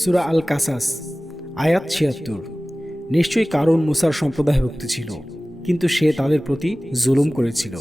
সুরা আল কাসাস আয়াত ছিয়াত্তর। নিশ্চয়ই কারণ মুসার সম্প্রদায়ভুক্ত ছিল, কিন্তু সে তাদের প্রতি জুলুম করেছিল।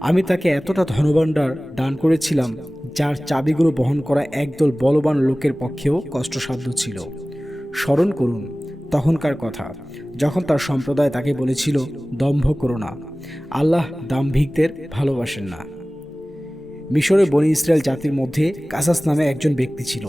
আমি তাকে এতটা ধনভাণ্ডার দান করেছিলাম, যার চাবিগুলো বহন করা একদল বলবান লোকের পক্ষেও কষ্টসাধ্য ছিল। স্মরণ করুন, তখনকার কথা, যখন তার সম্প্রদায় তাকে বলেছিল, দম্ভ করো না, আল্লাহ দাম্ভিকদের ভালোবাসেন না। মিশরে বনি ইসরায়েল জাতির মধ্যে কাসাস নামে একজন ব্যক্তি ছিল।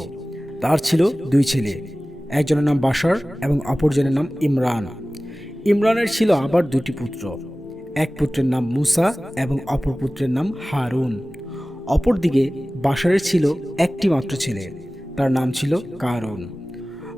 তার ছিল দুই ছেলে, একজনের নাম বাশার এবং অপরজনের নাম ইমরান। ইমরানের ছিল আবার দুটি পুত্র, এক পুত্রের নাম মুসা এবং অপর পুত্রের নাম হারুন। অপরদিকে বাশারের ছিল একটি মাত্র ছেলে, তার নাম ছিল কারুন।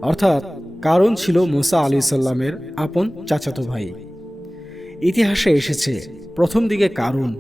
অর্থাৎ কারণ ছিল মুসা আলি সাল্লামের আপন চাচাতো ভাই। ইতিহাসে এসেছে প্রথম দিকে কারুন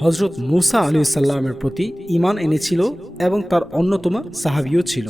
হজরত মুসা আলী সাল্লামের প্রতি ইমান এনেছিল এবং তার অন্যতম সাহাবিও ছিল।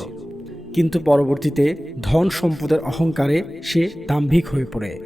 কিন্তু পরবর্তীতে ধন সম্পদের অহংকারে সে দাম্ভিক হয়ে পড়ে।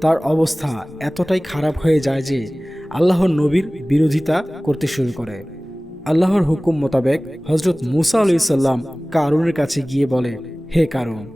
তার অবস্থা এতটাই খারাপ হয়ে যায় যে আল্লাহর নবীর বিরোধিতা করতে শুরু করে। আল্লাহর হুকুম মোতাবেক হজরত মুসা আলি সাল্লাম কারুনের কাছে গিয়ে বলে, হে কারুন,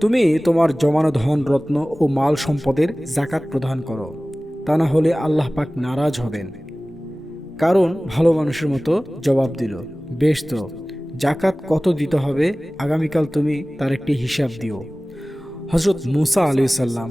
তুমি তোমার জমানো ধন, রত্ন ও মাল সম্পদের জাকাত প্রদান করো। তা না হলে আল্লাহ পাক নারাজ হবেন। কারণ ভালো মানুষের মতো জবাব দিল, বেশ তো জাকাত কত দিতে হবে? আগামীকাল তুমি তার একটি হিসাব দিও। হজরত মুসা আলী সাল্লাম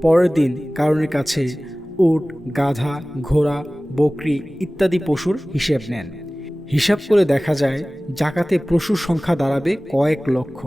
পরের দিন কারণের কাছে উট, গাধা, ঘোড়া, বকরি ইত্যাদি পশুর হিসেব নেন। হিসাব করে দেখা যায়, জাকাতে পশুর সংখ্যা দাঁড়াবে কয়েক লক্ষ।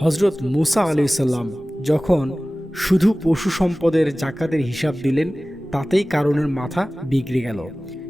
হজরত মুসা আলি সাল্লাম যখন শুধু পশু সম্পদের জাকাতের হিসাব দিলেন, তাতেই কারণের মাথা বিগড়ে গেল।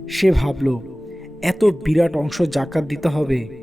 সে ভাবল, এত বিরাট অংশ জাকাত দিতে হবে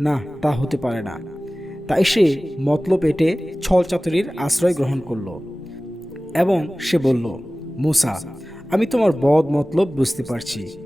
না, তা হতে পারে না। তাই সে মতলব এটে ছলচাতুরির আশ্রয় গ্রহণ করল এবং সে বলল, মুসা, আমি তোমার বদ মতলব বুঝতে পারছি।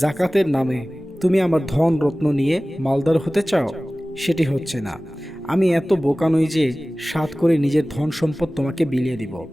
জাকাতের নামে তুমি আমার ধন রত্ন নিয়ে মালদার হতে চাও? সেটি হচ্ছে না। আমি এত বোকা নই যে সাত করে নিজের ধন সম্পদ তোমাকে বিলিয়ে দিব।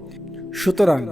সুতরাং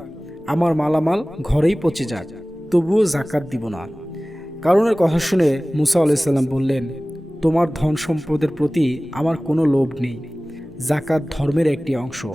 আমার মালামাল ঘরেই পচে যাক, তবুও জাকাত দিব না। কারণের কথা শুনে মুসা আলাইসাল্লাম বললেন তোমার ধন সম্পদের প্রতি আমার কোনো লোভ নেই। জাকাত ধর্মের একটি অংশ।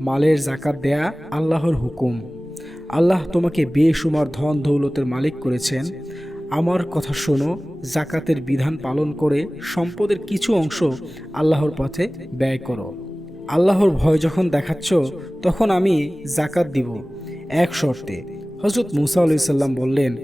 মালের জাকাত দেয়া আল্লাহর হুকুম। আল্লাহ তোমাকে বেসুমার ধন দৌলতের মালিক করেছেন। আমার কথা শোনো জাকাতের বিধান পালন করে সম্পদের কিছু অংশ আল্লাহর পথে ব্যয় করো। আল্লাহর ভয় যখন দেখাচ্ছ, তখন আমি জাকাত দিব এক শর্তে। হজরত মুসা আলাইসাল্লাম বললেন,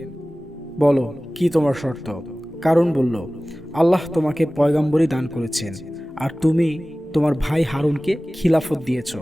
বলো, কি তোমার শর্ত? কারণ বলল, আল্লাহ তোমাকে পয়গাম্বরই দান করেছেন, আর তুমি তোমার ভাই হারুনকে খিলাফত দিয়েছ।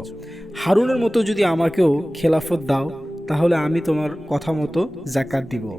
হারুনের মতো যদি আমাকেও খেলাফত দাও, তাহলে আমি তোমার কথা মতো জাকাত দিব।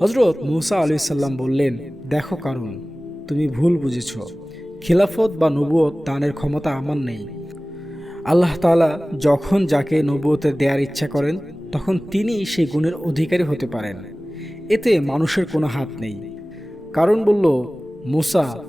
হজরত মুসা আলি সাল্লাম বললেন, দেখো কারণ তুমি ভুল বুঝেছ। খিলাফত বা নবুয়ত দানের ক্ষমতা আমার নেই। আল্লাহ তাআলা যখন যাকে নবুয়তের দেওয়ার ইচ্ছা করেন, তখন তিনি সেই গুণের অধিকারী হতে পারেন। এতে মানুষের কোনো হাত নেই। কারণ বলল, মুসা,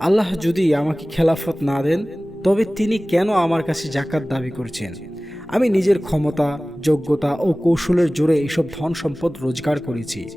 আল্লাহ যদি আমাকে খেলাফত না দেন, তবে তিনি কেন আমার কাছে জাকাত দাবি করছেন? আমি নিজের ক্ষমতা, যোগ্যতা ও কৌশলের জোরে এসব ধন সম্পদ রোজগার করেছি।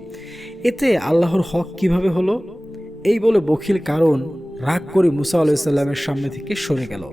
এতে আল্লাহর হক কীভাবে হলো? এই বলে বখিল কারণ রাগ করে মুসা আলাইসাল্লামের সামনে থেকে সরে গেল।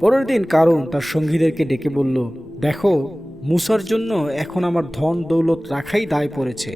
পরের দিন কারণ তার সঙ্গীদেরকে ডেকে বলল, দেখো মুসার জন্য এখন আমার ধন দৌলত রাখাই দায় পড়েছে।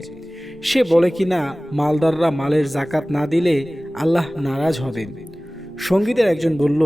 সে বলে কিনা মালদাররা মালের জাকাত না দিলে আল্লাহ নারাজ হবেন। সঙ্গীদের একজন বলল,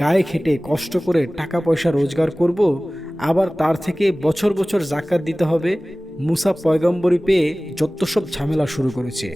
গায়ে খেটে কষ্ট করে টাকা পয়সা রোজগার করব, আবার তার থেকে বছর বছর জাকাত দিতে হবে, মুসা পয়গম্বরী পেয়ে যত সব ঝামেলা শুরু করেছে।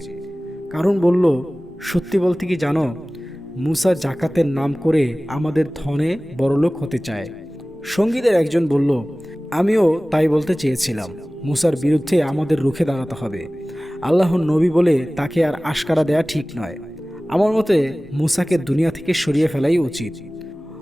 কারণ বলল, সত্যি বলতে কি জানো, মুসা জাকাতের নাম করে আমাদের ধনে বড়লোক হতে চায়। সঙ্গীদের একজন বলল আমিও তাই বলতে চেয়েছিলাম, মুসার বিরুদ্ধে আমাদের রুখে দাঁড়াতে হবে। আল্লাহর নবী বলে তাকে আর আশকারা দেয়া ঠিক নয়। আমার মতে মুসাকে দুনিয়া থেকে সরিয়ে ফেলাই উচিত।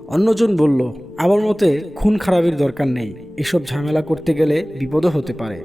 অন্যজন বলল, আমার মতে খুন খারাপের দরকার নেই, এসব ঝামেলা করতে গেলে বিপদও হতে পারে।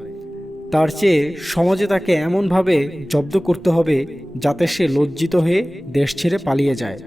তার চেয়ে সমাজে তাকে এমনভাবে জব্দ করতে হবে যাতে সে লজ্জিত হয়ে দেশ ছেড়ে পালিয়ে যায়।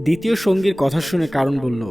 দ্বিতীয় সঙ্গীর কথা শুনে কারণ বলল,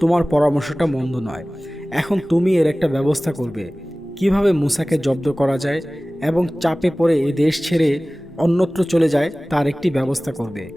তোমার পরামর্শটা মন্দ নয়। এখন তুমি এর একটা ব্যবস্থা করবে। কীভাবে মুসাকে জব্দ করা যায় এবং চাপে পড়ে এ দেশ ছেড়ে অন্যত্র চলে যায়, তার একটি ব্যবস্থা করবে।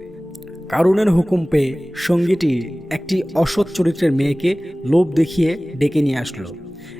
কারুনের হুকুম পেয়ে সঙ্গীটি একটি অসৎ চরিত্রের মেয়েকে লোভ দেখিয়ে ডেকে নিয়ে আসলো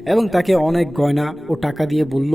এবং তাকে অনেক গয়না ও টাকা দিয়ে বলল,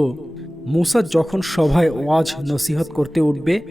মুসা যখন সভায় ওয়াজ নসিহত করতে উঠবে,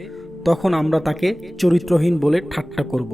তখন আমরা তাকে চরিত্রহীন বলে ঠাট্টা করব।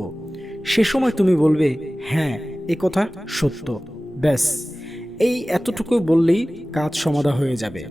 সে সময় তুমি বলবে হ্যাঁ এ কথা সত্য। ব্যাস। এই এতটুকু বললেই কাজ সমাধা হয়ে যাবে।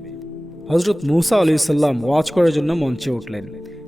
হজরত মুসা আলি সাল্লাম ওয়াজ করার জন্য মঞ্চে উঠলেন।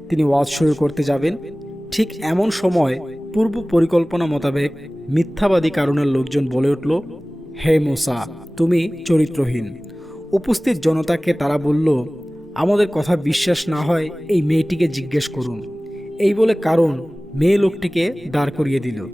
তিনি ওয়াজ শুরু করতে যাবেন। ঠিক এমন সময় পূর্ব পরিকল্পনা মোতাবেক মিথ্যাবাদী কারণের লোকজন বলে উঠল, হে মুসা, তুমি চরিত্রহীন। উপস্থিত জনতাকে তারা বলল, আমাদের কথা বিশ্বাস না হয় এই মেয়েটিকে জিজ্ঞেস করুন। এই বলে কারণ মেয়ে লোকটিকে দাঁড় করিয়ে দিল।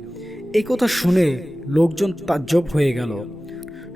এই কথা শুনে লোকজন তাজ্জব হয়ে গেল।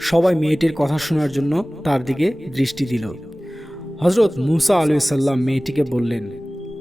সবাই মেয়েটির কথা শোনার জন্য তার দিকে দৃষ্টি দিল। হজরত মুসা আলু সাল্লাম মেয়েটিকে বললেন,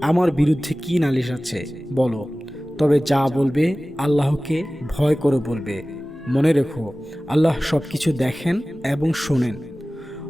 আমার বিরুদ্ধে কি নালিশ আছে? বলো। তবে যা বলবে আল্লাহকে ভয় করে বলবে। মনে রেখো, আল্লাহ সব কিছু দেখেন এবং শোনেন।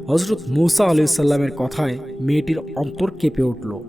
হজরত মুসা আলু সাল্লামের কথায় মেয়েটির অন্তর কেঁপে উঠল।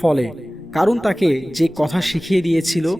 ফলে কারণ তাকে যে কথা শিখিয়ে দিয়েছিল,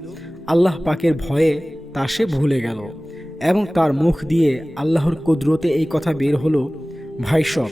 আল্লাহ পাকের ভয়ে তা সে ভুলে গেল। এবং তার মুখ দিয়ে আল্লাহর কুদরতে এই কথা বের হলো, ভাই সব,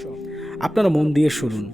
আপনারা মন দিয়ে শুনুন।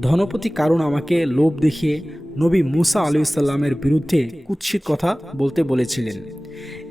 ধনপতি কারণ আমাকে লোভ দেখিয়ে নবী মুসা আলু সাল্লামের বিরুদ্ধে কুৎসিত কথা বলতে বলেছিলেন।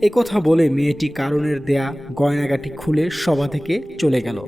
এ কথা বলে মেয়েটি কারণের দেয়া গয়নাগাটি খুলে সভা থেকে চলে গেল।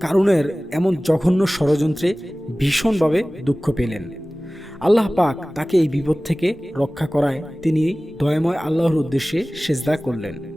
কারণের এমন জঘন্য ষড়যন্ত্রে ভীষণভাবে দুঃখ পেলেন। আল্লাহ পাক তাকে এই বিপদ থেকে রক্ষা করায় তিনি দয়াময় আল্লাহর উদ্দেশ্যে সেজদা করলেন।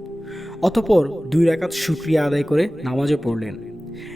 অতপর দুই রাকাত শুক্রিয়া আদায় করে নামাজে পড়লেন।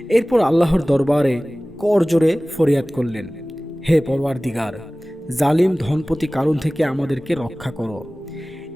এরপর আল্লাহর দরবারে কর জোরে ফরিয়াদ করলেন। হে পরওয়ার দিগার জালিম ধনপতি কারণ থেকে আমাদেরকে রক্ষা করো।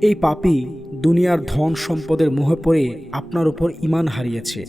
এই পাপি দুনিয়ার ধন সম্পদের মোহে পড়ে আপনার উপর ইমান হারিয়েছে।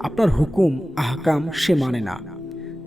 আপনার হুকুম, আহকাম সে মানে না।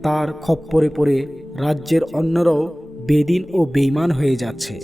তার খপ্পরে পড়ে রাজ্যের অন্যরাও বেদিন ও বেইমান হয়ে যাচ্ছে।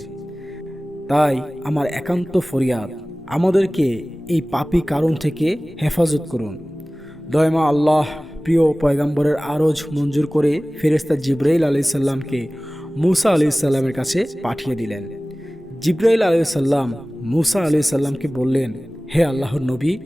তাই আমার একান্ত ফরিয়াদ, আমাদেরকে এই পাপি কারণ থেকে হেফাজত করুন। দয়মা আল্লাহ প্রিয় পয়গাম্বরের আরজ মঞ্জুর করে ফেরেস্তা জিব্রাইল আলি সাল্লামকে মুসা আলি সাল্লামের কাছে পাঠিয়ে দিলেন। জিব্রাইল আলি সাল্লাম মুসা আলি সাল্লামকে বললেন, হে আল্লাহর নবী,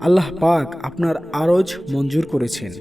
আল্লাহ পাক আপনার আরজ মঞ্জুর করেছেন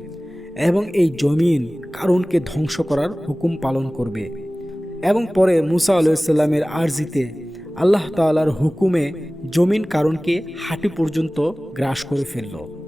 এবং এই জমিন কারণকে ধ্বংস করার হুকুম পালন করবে। এবং পরে মুসা আলাইসাল্লামের আরজিতে আল্লাহ তালার হুকুমে জমিন কারণকে হাঁটি পর্যন্ত গ্রাস করে ফেলল।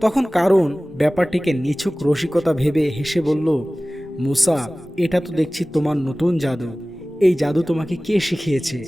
তখন কারণ ব্যাপারটিকে নিছক রসিকতা ভেবে হেসে বলল, মুসা, এটা তো দেখছি তোমার নতুন জাদু। এই জাদু তোমাকে কে শিখিয়েছে?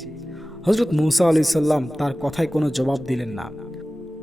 হজরত মুসা আলাইসাল্লাম তার কথায় কোনো জবাব দিলেন না।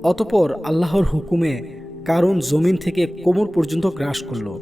অতপর আল্লাহর হুকুমে কারণ জমিন থেকে কোমর পর্যন্ত গ্রাস করল।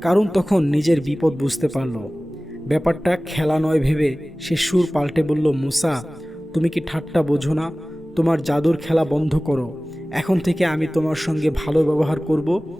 কারণ তখন নিজের বিপদ বুঝতে পারল। ব্যাপারটা খেলা নয় ভেবে সে সুর পাল্টে বলল, মুসা, তুমি কি ঠাট্টা বোঝো না? তোমার জাদুর খেলা বন্ধ করো। এখন থেকে আমি তোমার সঙ্গে ভালো ব্যবহার করব।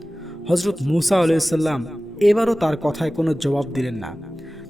হজরত মুসা আলাইসাল্লাম এবারও তার কথায় কোনো জবাব দিলেন না।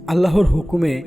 আল্লাহর হুকুমে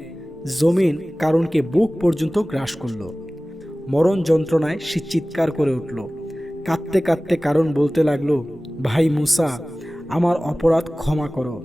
জমিন কারণকে বুক পর্যন্ত গ্রাস করল। মরণ যন্ত্রণায় সে চিৎকার করে উঠল। কাঁদতে কাঁদতে কারণ বলতে লাগল, ভাই মুসা, আমার অপরাধ ক্ষমা করো।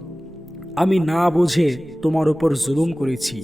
আমি না বুঝে তোমার উপর জুলুম করেছি।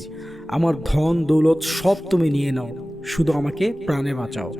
আমার ধন, দৌলত সব তুমি নিয়ে নাও, শুধু আমাকে প্রাণে বাঁচাও।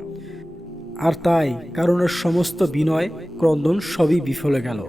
আর তাই কারণের সমস্ত বিনয়, ক্রন্দন সবই বিফলে গেল।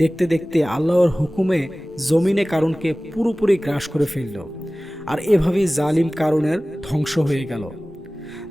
দেখতে দেখতে আল্লাহর হুকুমে জমিনে কারণকে পুরোপুরি গ্রাস করে ফেলল, আর এভাবেই জালিম কারণের ধ্বংস হয়ে গেল।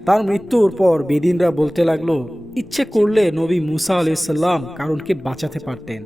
তার মৃত্যুর পর বেদিনরা বলতে লাগল, ইচ্ছে করলে নবী মুসা আলাইসাল্লাম কারণকে বাঁচাতে পারতেন।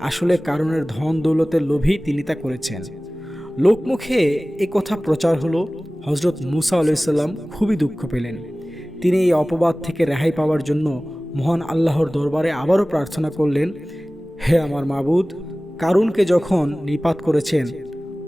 আসলে কারণের ধন দৌলতের লোভেই তিনি তা করেছেন। লোকমুখে এ কথা প্রচার হলো হজরত মুসা আলাইসাল্লাম খুবই দুঃখ পেলেন। তিনি এই অপবাদ থেকে রেহাই পাওয়ার জন্য মহান আল্লাহর দরবারে আবারও প্রার্থনা করলেন, হে আমার মাবুদ, কারুনকে যখন নিপাত করেছেন,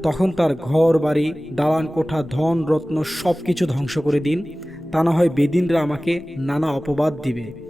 তখন তার ঘর, বাড়ি, দালান কোঠা, ধন, রত্ন সব কিছু ধ্বংস করে দিন। তা না হয় বেদিনরা আমাকে নানা অপবাদ দিবে।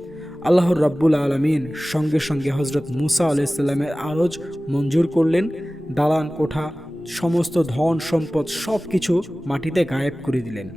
আল্লাহর রাব্বুল আলমিন সঙ্গে সঙ্গে হজরত মুসা আলাইসাল্লামের আরজ মঞ্জুর করলেন। দালান, কোঠা, সমস্ত ধন, সম্পদ সব কিছু মাটিতে গায়েব করে দিলেন।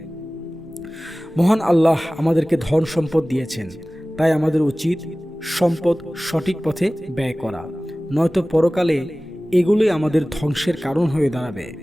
মহান আল্লাহ আমাদেরকে ধন, সম্পদ দিয়েছেন। তাই আমাদের উচিত সম্পদ সঠিক পথে ব্যয় করা। নয়তো পরকালে এগুলোই আমাদের ধ্বংসের কারণ হয়ে দাঁড়াবে।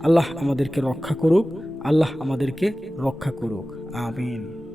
আল্লাহ আমাদেরকে রক্ষা করুক, আল্লাহ আমাদেরকে রক্ষা করুক। আমিন।